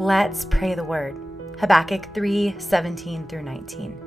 Let's pray the word. Habakkuk 3 17 through 19.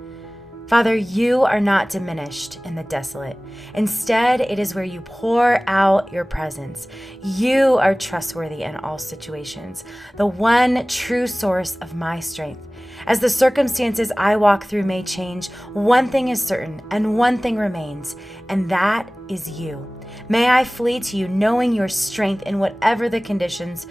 Father, you are not diminished in the desolate. Instead, it is where you pour out your presence. You are trustworthy in all situations, the one true source of my strength. As the circumstances I walk through may change, one thing is certain and one thing remains, and that is you. May I flee to you, knowing your strength in whatever the conditions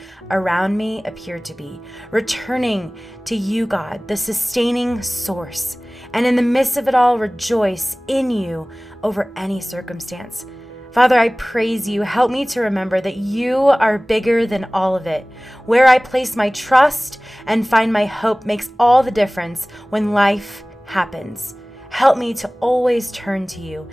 around me appear to be, returning to you, God, the sustaining source, and in the midst of it all, rejoice in you over any circumstance. Father, I praise you. Help me to remember that you are bigger than all of it. Where I place my trust and find my hope makes all the difference when life happens. Help me to always turn to you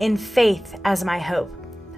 in faith as my hope.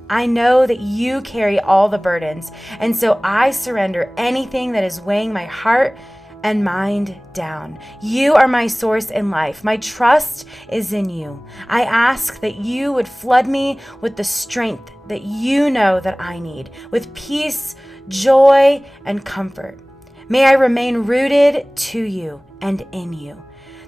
I know that you carry all the burdens, and so I surrender anything that is weighing my heart and mind down. You are my source in life. My trust is in you. I ask that you would flood me with the strength that you know that I need, with peace, joy, and comfort. May I remain rooted to you and in you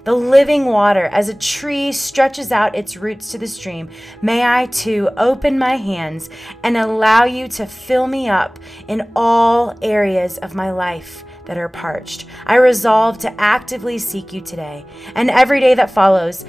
the living water, as a tree stretches out its roots to the stream, may I too open my hands and allow you to fill me up in all areas of my life that are parched. I resolve to actively seek you today and every day that follows.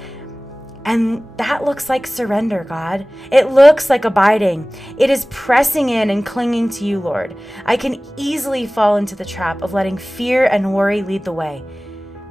And that looks like surrender, God. It looks like abiding. It is pressing in and clinging to you, Lord. I can easily fall into the trap of letting fear and worry lead the way.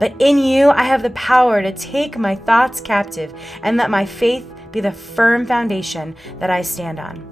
But in you, I have the power to take my thoughts captive and let my faith be the firm foundation that I stand on.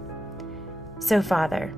So, Father,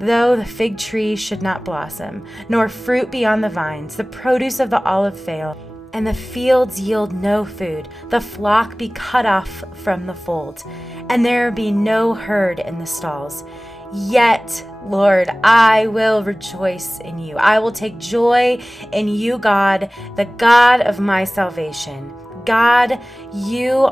though the fig tree should not blossom, nor fruit be on the vines, the produce of the olive fail, and the fields yield no food, the flock be cut off from the fold, and there be no herd in the stalls. Yet, Lord, I will rejoice in you. I will take joy in you, God, the God of my salvation. God, you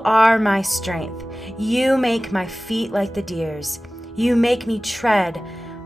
are my strength. You make my feet like the deer's. You make me tread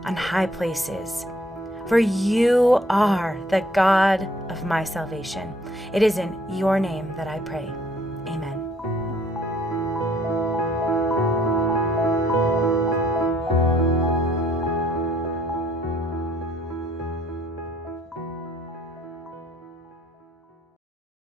on high places. For you are the God of my salvation. It is in your name that I pray.